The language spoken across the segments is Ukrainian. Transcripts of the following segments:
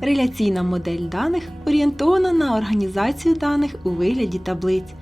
Реляційна модель даних орієнтована на організацію даних у вигляді таблиць.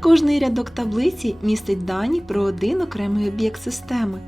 Кожний рядок таблиці містить дані про один окремий об'єкт системи,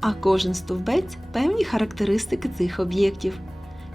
а кожен стовбець певні характеристики цих об'єктів.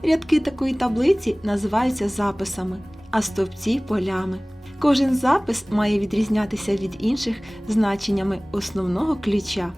Рядки такої таблиці називаються записами, а стовпці полями. Кожен запис має відрізнятися від інших значеннями основного ключа.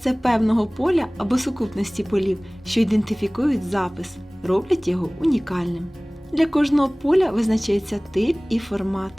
Це певного поля або сукупності полів, що ідентифікують запис, роблять його унікальним. Для кожного поля визначається тип і формат.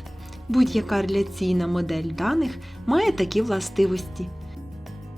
Будь-яка реляційна модель даних має такі властивості.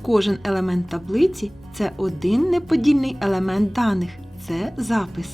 Кожен елемент таблиці це один неподільний елемент даних це запис.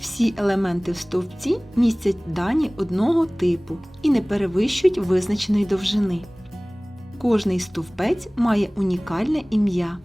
Всі елементи в стовпці містять дані одного типу і не перевищують визначеної довжини. Кожний стовпець має унікальне ім'я.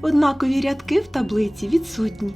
Однакові рядки в таблиці відсутні.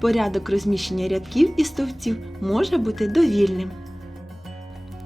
Порядок розміщення рядків і стовпців може бути довільним.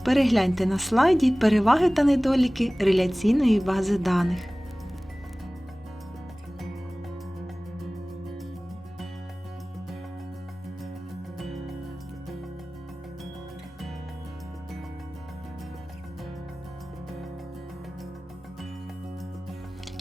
Перегляньте на слайді переваги та недоліки реляційної бази даних.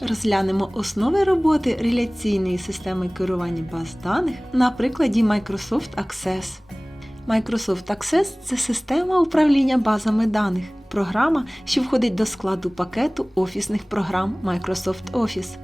Розглянемо основи роботи реляційної системи керування баз даних на прикладі Microsoft Access. Microsoft Access це система управління базами даних, програма, що входить до складу пакету офісних програм Microsoft Office.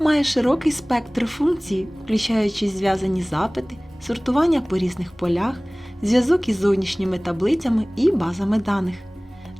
Має широкий спектр функцій, включаючи зв'язані запити, сортування по різних полях, зв'язок із зовнішніми таблицями і базами даних.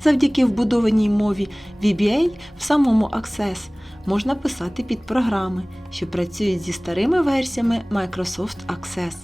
Завдяки вбудованій мові VBA в самому Access можна писати під програми, що працюють зі старими версіями Microsoft Access.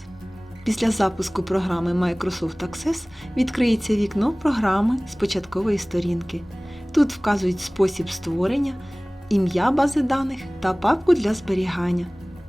Після запуску програми Microsoft Access відкриється вікно програми з початкової сторінки. Тут вказують спосіб створення, ім'я бази даних та папку для зберігання.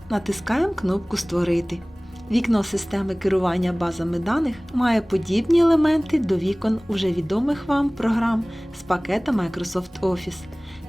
Натискаємо кнопку Створити. Вікно системи керування базами даних має подібні елементи до вікон уже відомих вам програм з пакета Microsoft Office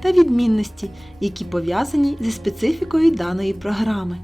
та відмінності, які пов'язані зі специфікою даної програми.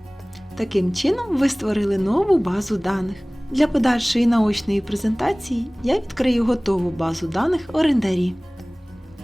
Таким чином, ви створили нову базу даних. Для подальшої наочної презентації я відкрию готову базу даних орендарі.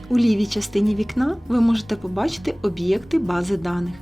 У лівій частині вікна ви можете побачити об'єкти бази даних.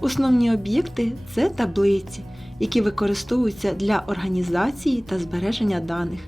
Основні об'єкти це таблиці, які використовуються для організації та збереження даних.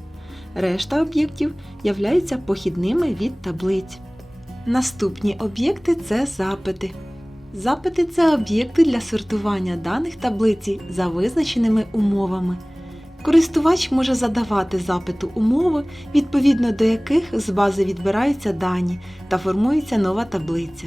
Решта об'єктів являються похідними від таблиць. Наступні об'єкти це запити. Запити це об'єкти для сортування даних таблиці за визначеними умовами. Користувач може задавати запиту умови, відповідно до яких з бази відбираються дані та формується нова таблиця,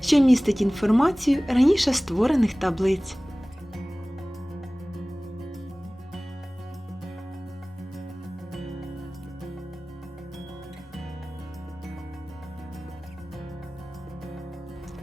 що містить інформацію раніше створених таблиць.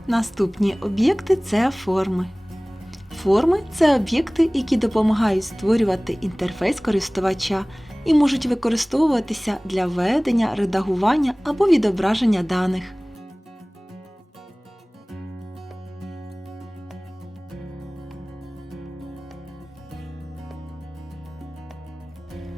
Наступні об'єкти це форми. Форми це об'єкти, які допомагають створювати інтерфейс користувача і можуть використовуватися для ведення, редагування або відображення даних.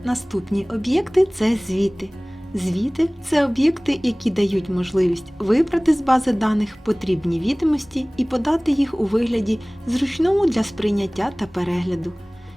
Наступні об'єкти це звіти. Звіти це об'єкти, які дають можливість вибрати з бази даних потрібні відомості і подати їх у вигляді зручному для сприйняття та перегляду.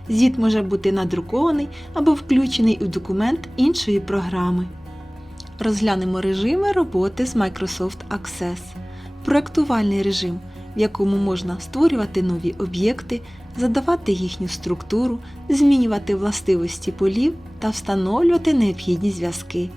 Звіт може бути надрукований або включений у документ іншої програми. Розглянемо режими роботи з Microsoft Access. Проектувальний режим, в якому можна створювати нові об'єкти, задавати їхню структуру, змінювати властивості полів та встановлювати необхідні зв'язки.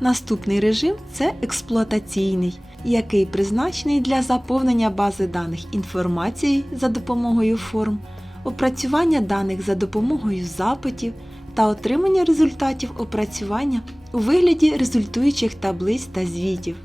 Наступний режим це експлуатаційний, який призначений для заповнення бази даних інформацією за допомогою форм, опрацювання даних за допомогою запитів та отримання результатів опрацювання у вигляді результуючих таблиць та звітів.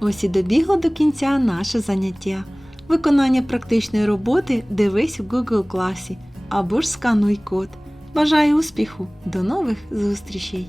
Ось і добігло до кінця наше заняття. Виконання практичної роботи дивись в Google класі або ж скануй код. Бажаю успіху! До нових зустрічей!